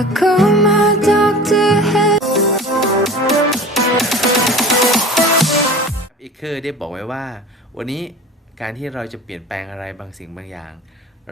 I call my doctor. Hey. อีกคือได้บอกไว้ว่า วันนี้การที่เราจะเปลี่ยนแปลงอะไรบางสิ่งบางอย่าง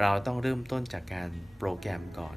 เราต้องเริ่มต้นจากการโปรแกรมก่อน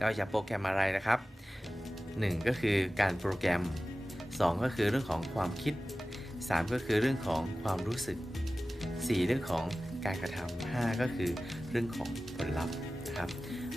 เราจะโปรแกรมอะไรนะครับ 1 ก็คือการโปรแกรม 2 ก็คือเรื่องของความคิด 3 ก็คือเรื่องของความรู้สึก 4 เรื่องของการกระทำ5ก็คือเรื่องของผลลัพธ์นะครับ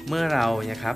เมื่อเรานะครับ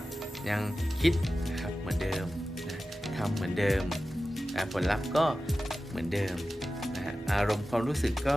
ยังคิดนะครับเหมือนเดิมนะทำเหมือนเดิมนะผลลัพธ์ก็เหมือนเดิมนะอารมณ์ความรู้สึกก็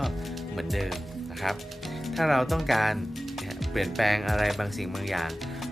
เหมือนเดิมนะครับ ถ้าเราต้องการนะเปลี่ยนแปลงอะไรบางสิ่งบางอย่าง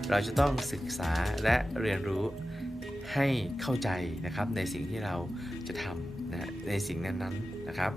เราจะต้องศึกษาและเรียนรู้ให้เข้าใจนะครับในสิ่งที่เราจะทำนะฮะในสิ่งนั้นๆนะครับ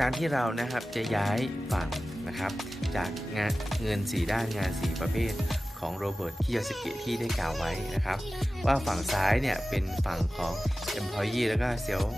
การที่เรานะครับจะย้ายฝั่ง นะครับ จากงานเงิน 4 ด้านงาน 4 ประเภทของโรเบิร์ตคิยาสกิที่ได้กล่าวไว้นะครับ ว่าฝั่งซ้ายเนี่ยเป็นฝั่งของ employee แล้วก็ sales